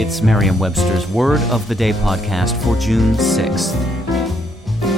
It's Merriam Webster's Word of the Day podcast for June 6th.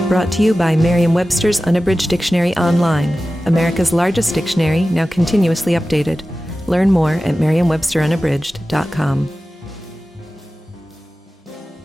Brought to you by Merriam Webster's Unabridged Dictionary Online, America's largest dictionary, now continuously updated. Learn more at merriam-websterunabridged.com.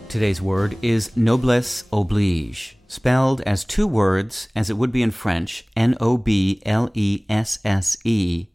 Today's word is noblesse oblige, spelled as two words as it would be in French N O B L E S S E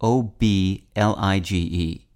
O B L I G E.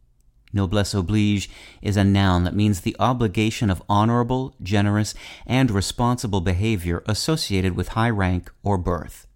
Noblesse oblige is a noun that means the obligation of honorable, generous, and responsible behavior associated with high rank or birth.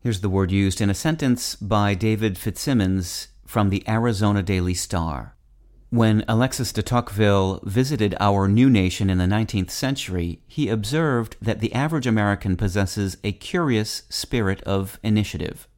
Here's the word used in a sentence by David Fitzsimmons from the Arizona Daily Star. When Alexis de Tocqueville visited our new nation in the 19th century, he observed that the average American possesses a curious spirit of initiative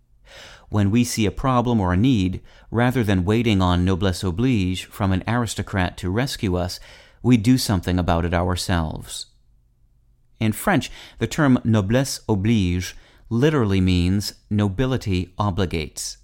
when we see a problem or a need, rather than waiting on noblesse oblige from an aristocrat to rescue us, we do something about it ourselves. In French, the term noblesse oblige literally means nobility obligates.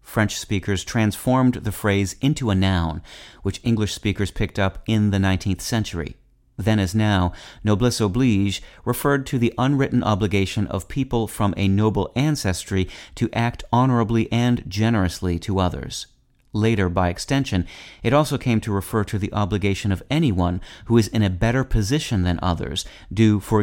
French speakers transformed the phrase into a noun, which English speakers picked up in the 19th century then as now, noblesse oblige referred to the unwritten obligation of people from a noble ancestry to act honorably and generously to others. Later, by extension, it also came to refer to the obligation of anyone who is in a better position than others, due, for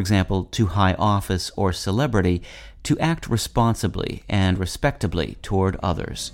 example, to high office or celebrity, to act responsibly and respectably toward others.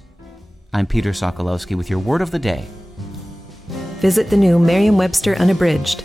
I'm Peter Sokolowski with your word of the day. Visit the new Merriam Webster Unabridged